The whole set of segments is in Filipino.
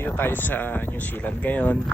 dito tayo sa New Zealand ngayon.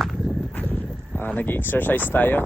Ah, nag-exercise tayo.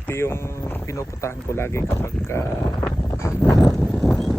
Ito yung pinupuntahan ko lagi kapag ah,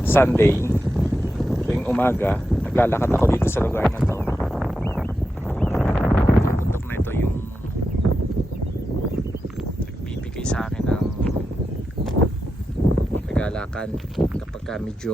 Sunday. Tuwing umaga, naglalakad ako dito sa lugar na to. Yung bundok na ito yung nagbibigay sa akin ng nagalakan kapag ka medyo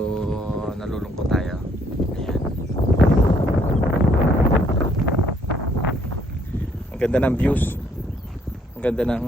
nalulungkot tayo. Ayan. Ganda ng views. Ang ganda ng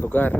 lugar.